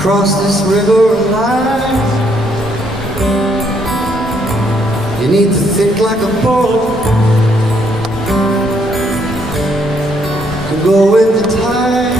cross this river of life. You need to think like a boat and go with the tide.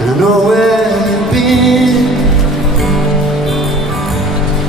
And I know where you've been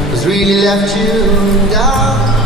has really left you down.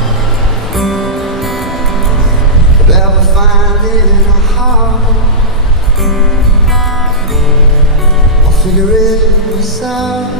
It out.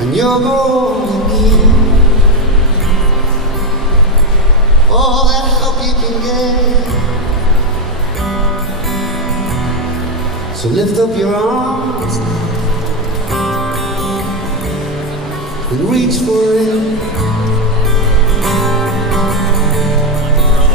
And you're going need all that help you can get. So lift up your arms and reach for it.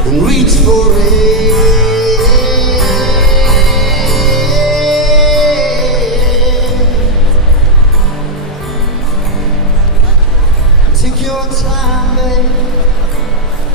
And reach for it. Your time, babe.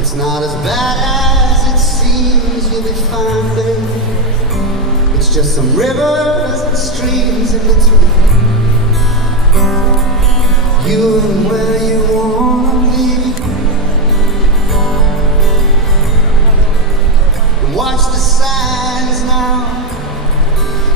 It's not as bad as it seems. You'll be fine, babe. It's just some rivers and streams in between. You and where you wanna be. Watch the signs now.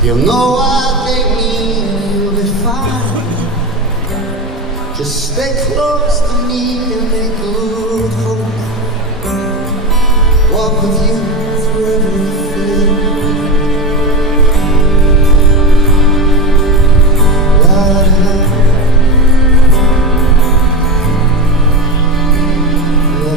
You'll know what they mean. Just stay close to me and make good hope. Walk with you through everything. La, da, da.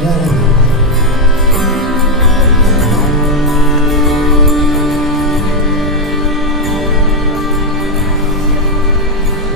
La.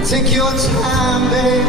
Take your time, babe.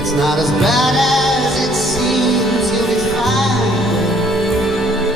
It's not as bad as it seems. You'll be fine.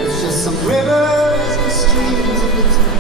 It's just some rivers and streams in between.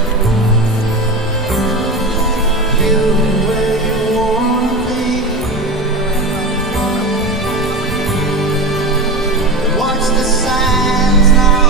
You and where you wanna be. Watch the signs now.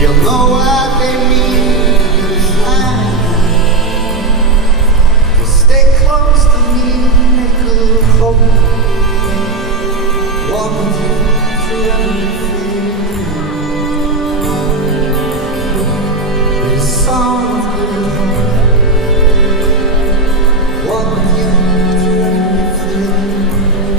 You'll know what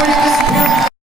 Thank